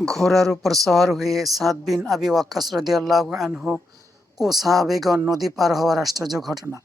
ঘোড়ার উপর সওয়ার হয়ে সাদ বিন আবি ওয়াক্কাস রদিয়াল্লাহ আনহু ও সাহাবেগণ নদী পার হওয়ার আশ্চর্য ঘটনা।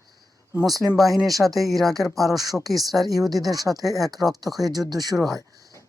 মুসলিম বাহিনীর সাথে ইরাকের পারস্য কিসরার ইহুদিদের সাথে এক রক্তক্ষয়ী যুদ্ধ শুরু হয়,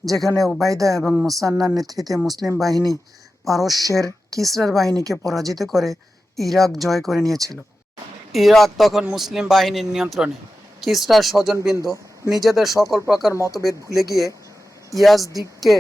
যেখানে উবাইদা এবং মুসান্নার নেতৃত্বে মুসলিম বাহিনী পারস্যের কিসরার বাহিনীকে পরাজিত করে ইরাক জয় করে নিয়েছিল। ইরাক তখন মুসলিম বাহিনীর নিয়ন্ত্রণে। কিসরার স্বজনবৃন্দ নিজেদের সকল প্রকার মতভেদ ভুলে গিয়ে ইয়াজদিককে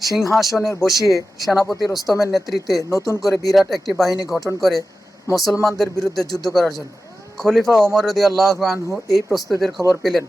সিংহাসনের বসিয়ে সেনাপতি রোস্তমের নেতৃত্বে নতুন করে বিরাট একটি বাহিনী গঠন করে মুসলমানদের বিরুদ্ধে যুদ্ধ করার জন্য। খলিফা ওমর রদি আল্লাহ আনহু এই প্রস্তুতির খবর পেলেন।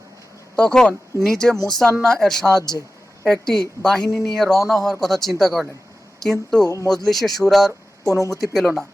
তখন নিজে মুসান্না এর সাহায্যে একটি বাহিনী নিয়ে রওনা হওয়ার কথা চিন্তা করলেন। কিন্তু মজলিসে সুরার অনুমতি পেল না।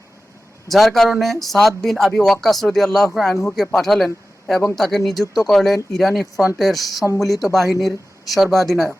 যার কারণে সাদ বিন আবি ওয়াক্কাস রদি আল্লাহ আনহুকে পাঠালেন এবং তাকে নিযুক্ত করলেন ইরানি ফ্রন্টের সম্মিলিত বাহিনীর সর্বাধিনায়ক।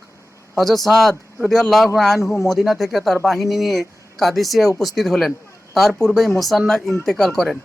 হজরত সাদ রদি আল্লাহ আনহু মদিনা থেকে তার বাহিনী নিয়ে কাদিসিয়ায় উপস্থিত হলেন। তার পূর্বেই মুসান্না ইন্তেকাল করেন।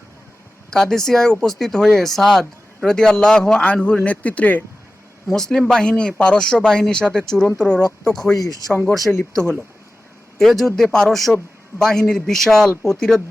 কাদিসিয়ায় উপস্থিত হয়ে সাদ রদি আল্লাহ আনহুর নেতৃত্বে মুসলিম বাহিনী, পারস্য বাহিনীর সাথে চূড়ান্ত রক্তক্ষয়ী সংঘর্ষে লিপ্ত হলো। এ যুদ্ধে পারস্য বাহিনীর বিশাল প্রতিরোধ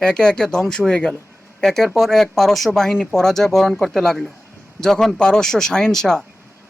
একে একে ধ্বংস হয়ে গেল। একের পর এক পারস্য বাহিনী পরাজয় বরণ করতে লাগল। যখন পারস্য শাহিন শাহ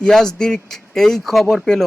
ইয়াজদিক এই খবর পেল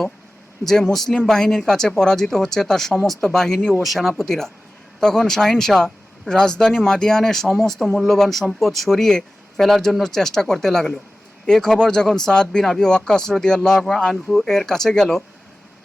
যে মুসলিম বাহিনীর কাছে পরাজিত হচ্ছে তার সমস্ত বাহিনী ও সেনাপতিরা। তখন শাহিন শাহ রাজধানী মাদিয়ানের সমস্ত মূল্যবান সম্পদ সরিয়ে ফেলার জন্য চেষ্টা করতে লাগল। এ খবর যখন সাদ বিন আবি ওয়াক্কাস রদিয়াল্লাহ আনহু এর কাছে গেল,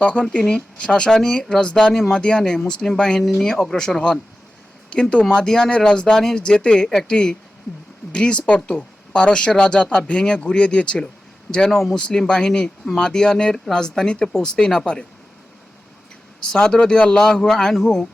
তখন তিনি শাসানি রাজধানী মাদিয়ানে মুসলিম বাহিনী নিয়ে অগ্রসর হন। কিন্তু মাদিয়ানের রাজধানীর যেতে একটি ব্রিজ পড়ত, পারস্যের রাজা তা ভেঙে ঘুরিয়ে দিয়েছিল। যেন মুসলিম বাহিনী মাদিয়ানের রাজধানীতে পৌঁছতেই না পারে। সাদরদি আল্লাহ আনহু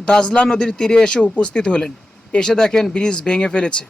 দাজলা নদীর তীরে এসে উপস্থিত হলেন। এসে দেখেন ব্রিজ ভেঙে ফেলেছে।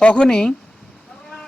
তখনই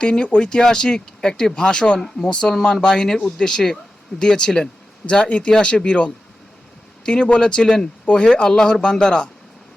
তিনি ঐতিহাসিক একটি ভাষণ মুসলমান বাহিনীর উদ্দেশ্যে দিয়েছিলেন, যা ইতিহাসে বিরল। তিনি বলেছিলেন, ওহে আল্লাহর বান্দারা,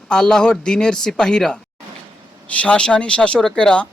আল্লাহর দিনের সিপাহীরা, শাসানি শাসকেরা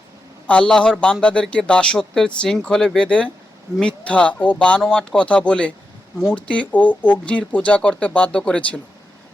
আল্লাহর বান্দাদেরকে দাসত্বের শৃঙ্খলে বেঁধে মিথ্যা ও বানোয়াট কথা বলে মূর্তি ও অগ্নির পূজা করতে বাধ্য করেছিল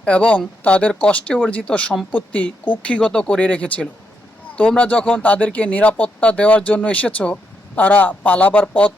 এবং তাদের কষ্টে অর্জিত সম্পত্তি কুক্ষিগত করে রেখেছিল। তোমরা যখন তাদেরকে নিরাপত্তা দেওয়ার জন্য এসেছ, তারা পালাবার পথ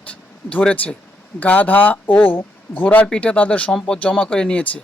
ধরেছে, গাধা ও ঘোড়ার পিঠে তাদের সম্পদ জমা করে নিয়েছে।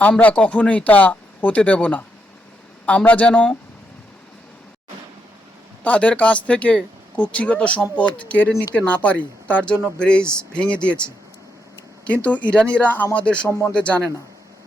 আমরা কখনোই তা হতে দেব না। আমরা যেন তাদের কাছ থেকে কুক্ষিগত সম্পদ কেড়ে নিতে না পারি, তার জন্য ব্রিজ ভেঙে দিয়েছে। কিন্তু ইরানিরা আমাদের সম্বন্ধে জানে না।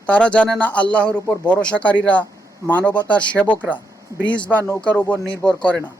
তারা জানে না আল্লাহর উপর ভরসাকারীরা, মানবতার সেবকরা ব্রিজ বা নৌকার উপর নির্ভর করে না।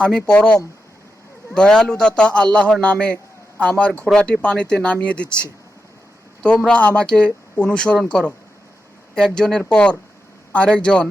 আমি পরম দয়ালুদাতা আল্লাহর নামে আমার ঘোড়াটি পানিতে নামিয়ে দিচ্ছি। তোমরা আমাকে অনুসরণ করো। একজনের পর আরেকজন,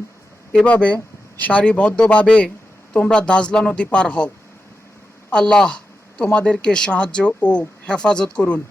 এভাবে সারিবদ্ধভাবে তোমরা দাজলা নদী পার হও। আল্লাহ তোমাদেরকে সাহায্য ও হেফাজত করুন।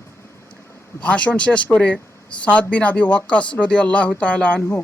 ভাষণ শেষ করে সাদ বিন আবি ওয়াক্কাস রদি আল্লাহ তাআলা আনহু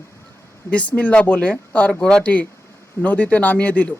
বিসমিল্লা বলে তার ঘোড়াটি নদীতে নামিয়ে দিল।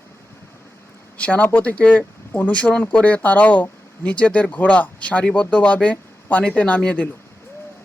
সেনাপতিকে অনুসরণ করে তারাও নিজেদের ঘোড়া সারিবদ্ধভাবে পানিতে নামিয়ে দিল।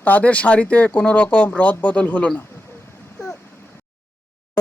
তাদের সারিতে কোনো রকম রদ বদল হলো না।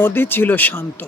নদী ছিল শান্ত।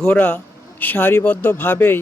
ঘোড়া সারিবদ্ধভাবেই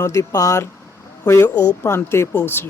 নদী পার হয়ে ও প্রান্তে পৌঁছল।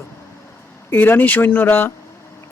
ইরানি সৈন্যরা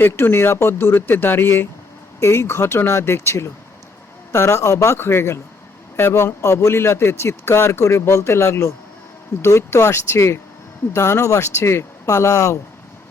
একটু নিরাপদ দূরত্বে দাঁড়িয়ে এই ঘটনা দেখছিল। তারা অবাক হয়ে গেল এবং অবলীলাতে চিৎকার করে বলতে লাগল, দৈত্য আসছে, দানব আসছে, পালাও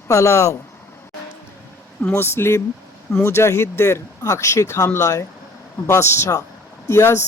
পালাও। মুসলিম মুজাহিদদের আকস্মিক হামলায় বাদশাহ। ইয়াজ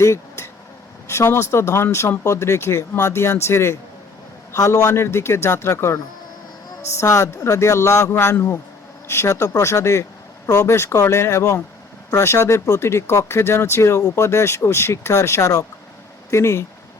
দিক্ত সমস্ত ধন সম্পদ রেখে মাদিয়ান ছেড়ে হালোয়ানের দিকে যাত্রা করল সাদ রাদিয়াল্লাহু আনহু শ্বেতপ্রসাদে প্রবেশ করলেন এবং প্রাসাদের প্রতিটি কক্ষে যেন ছিল উপদেশ ও শিক্ষার স্মারক। তিনি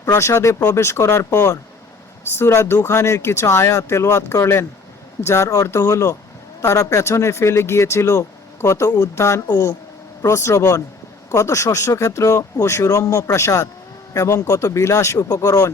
প্রাসাদে প্রবেশ করার পর সুরা দুখানের কিছু আয়া তেলোয়াত করলেন, যার অর্থ হলো, তারা পেছনে ফেলে গিয়েছিল কত উদ্যান ও প্রশ্রবণ কত শস্যক্ষেত্র ও সুরম্য প্রাসাদ এবং কত বিলাস উপকরণ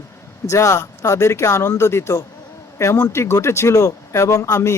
যা তাদেরকে আনন্দ দিত। এমনটি ঘটেছিল এবং আমি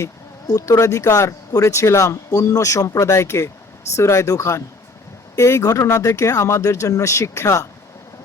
উত্তরাধিকার করেছিলাম অন্য সম্প্রদায়কে, সুরায় দুখান। এই ঘটনা থেকে আমাদের জন্য শিক্ষা।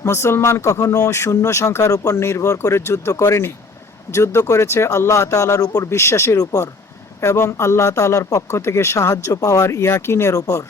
মুসলমান কখনো শূন্য সংখ্যার উপর নির্ভর করে যুদ্ধ করেনি। যুদ্ধ করেছে আল্লাহ তাআলার উপর বিশ্বাসের উপর এবং আল্লাহ তাআলার পক্ষ থেকে সাহায্য পাওয়ার ইয়াকিনের উপর।